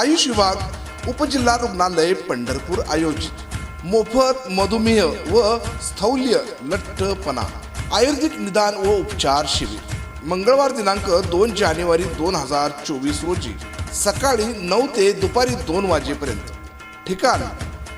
आयुष विभाग उपजिल्हा रुग्णालय पंढरपूर आयोजित. मोफत मधुमेह व स्थौल्य लठ्ठपणा. आयुर्वेदिक निदान व उपचार शिबिर. मंगळवार दिनांक दोन जानेवारी दोन हजार चोवीस रोजी. सकाळी नऊ ते दुपारी दोन वाजेपर्यंत. ठिकाण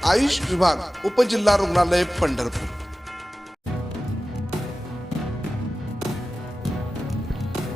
आयुष विभाग उपजिल्हा रुग्णालय पंढरपूर.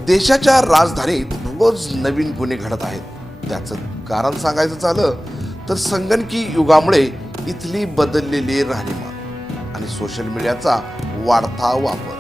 देशाच्या राजधानीत रोज नवीन गुन्हे घडत आहेत. त्याचं कारण सांगायचं झालं तर संगणकी युगामुळे इथली बदललेली राहणीमान आणि सोशल मीडियाचा वाढता वापर.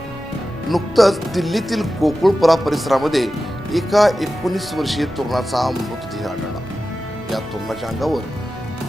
नुकतंच दिल्लीतील गोकुळपुरा परिसरामध्ये एका एकोणीस वर्षीय तरुणाचा मृतदेह आढळला. या तरुणाच्या अंगावर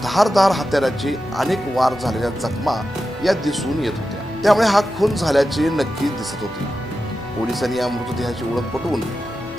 धारदार हत्याराचे अनेक वार झालेल्या जखमा या दिसून येत होत्या. त्यामुळे हा खून झाल्याचे नक्की दिसत होते. पोलिसांनी या मृतदेहाची ओळख पटवून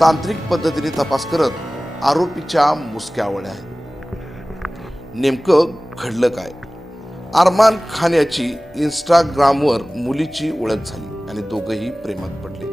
तांत्रिक पद्धतीने तपास करत आरोपीच्या मुसक्यावळ्या आहेत. नेमकं घडलं काय? अरमान खान याची इंस्टाग्रामवर मुलीची ओळख झाली आणि दोघंही प्रेमात पडले.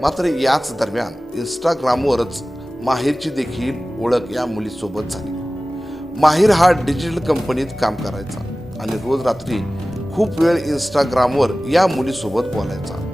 मात्र याच दरम्यान इंस्टाग्रामवरच माहिरची देखील ओळख या मुलीसोबत झाली. माहिर हा डिजिटल कंपनीत काम करायचा आणि रोज रात्री खूप वेळ इंस्टाग्रामवर या मुलीसोबत बोलायचा.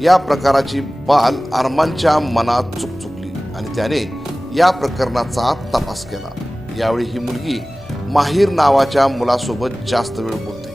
या प्रकाराची बाल अरमानच्या मनात चुकचुकली आणि त्याने या प्रकरणाचा तपास केला. यावेळी ही मुलगी माहीर नावाच्या मुलासोबत जास्त वेळ बोलते.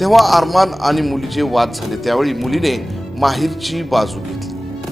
तेव्हा अरमान आणि मुलीचे वाद झाले. त्यावेळी मुलीने माहीरची बाजू घेतली.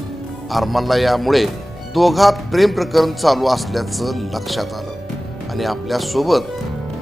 अरमानला यामुळे दोघात प्रेम प्रकरण चालू असल्याचं लक्षात आलं आणि आपल्यासोबत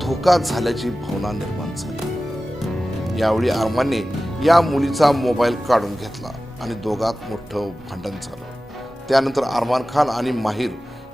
धोका झाल्याची भावना निर्माण झाली. यावेळी अरमानने या मुलीचा मोबाईल काढून घेतला आणि दोघात मोठं भांडण झालं. त्यानंतर अरमान खान आणि माहीर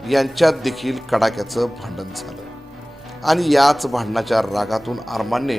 यांच्यात देखील कडाक्याचं भांडण झालं. आणि याच भांडणाच्या रागातून अरमानने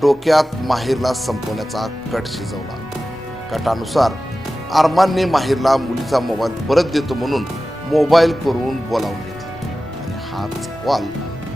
डोक्यात माहीरला संपवण्याचा कट शिजवला. कटानुसार अरमानने माहीरला मुलीचा मोबाईल परत देतो म्हणून मोबाईल करून बोलावून घेतला. आणि हाच कॉल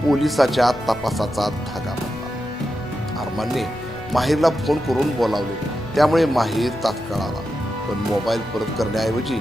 पोलिसाच्या तपासाचा धागा बनला. अरमानने माहीरला फोन करून बोलावले. त्यामुळे माहीर तात्काळ आला. पण मोबाईल परत करण्याऐवजी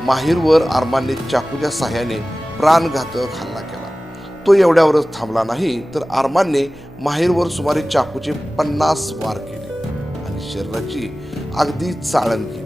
माहीरवर अरमानने चाकूच्या सहाय्याने प्राणघातक हल्ला केला. तो एवढ्यावरच थांबला नाही तर अरमानने माहेरवर सुमारे चाकूचे पन्नास वार केले आणि शरीराची अगदी चाळण केली.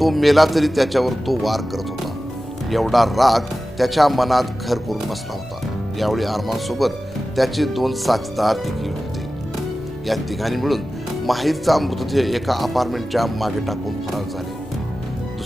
तो मेला तरी त्याच्यावर तो वार करत होता. एवढा राग त्याच्या मनात घर करून बसला होता. यावेळी आरमानसोबत त्याचे दोन साथीदार देखील होते. या तिघांनी मिळून माहीरचा मृतदेह एका अपार्टमेंटच्या मागे टाकून फरार झाले.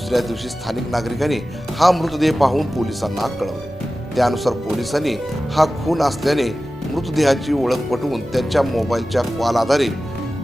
दुसऱ्या दिवशी स्थानिक नागरिकांनी हा मृतदेह पाहून पोलिसांना कळवले. त्यानुसार पोलिसांनी हा खून असल्याने मृतदेहाची ओळख पटवून त्यांच्या मोबाईलच्या कॉल आधारे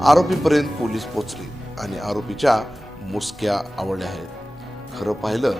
आरोपीपर्यंत पोलीस पोचले आणि आरोपीच्या मुसक्या आवडल्या आहेत. खरं पाहिलं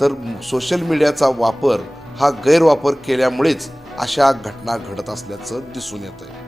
तर सोशल मीडियाचा वापर हा गैरवापर केल्यामुळेच अशा घटना घडत असल्याचं दिसून येत आहे